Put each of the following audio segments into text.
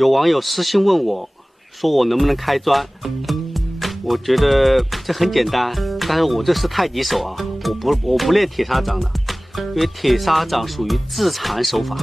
有网友私信问我，说我能不能开砖？我觉得这很简单，但是我这是太极手啊，我不我不练铁砂掌的，因为铁砂掌属于自残手法。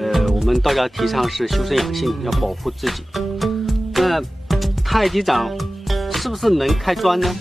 呃，我们道家提倡是修身养性，要保护自己。那太极掌是不是能开砖呢？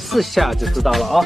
试下就知道了啊。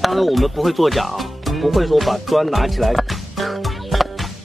当然我们不会作假啊，不会说把砖拿起来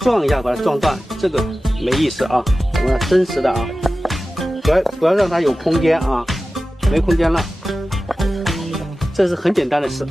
撞一下把它撞断，这个没意思啊。我们要真实的啊。不要不要让它有空间啊，没空间了，这是很简单的事。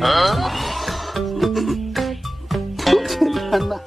啊，简单了。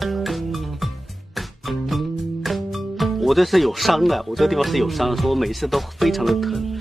我这是有伤的，我这个地方是有伤，所以我每次都非常的疼。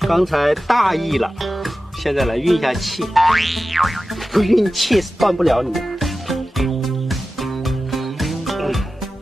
刚才大意了，现在来运一下气，不运气是断不了你的。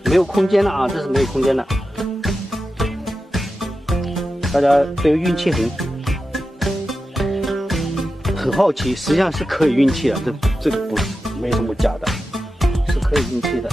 没有空间了啊！这是没有空间的。大家对运气很很好奇，实际上是可以运气的，这这个不没什么假的，是可以运气的。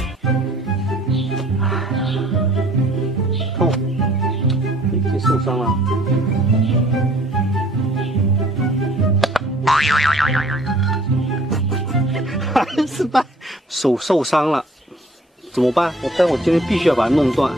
痛，已经受伤了，还 是败，手受伤了。怎么办？我但我今天必须要把它弄断。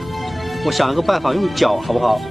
我想一个办法，用脚好不好？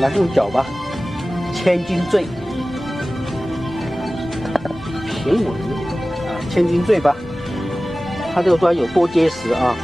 来，用脚吧。千斤坠，平稳啊，千斤坠吧。它这个砖有多结实啊？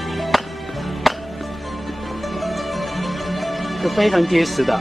是非常结实的。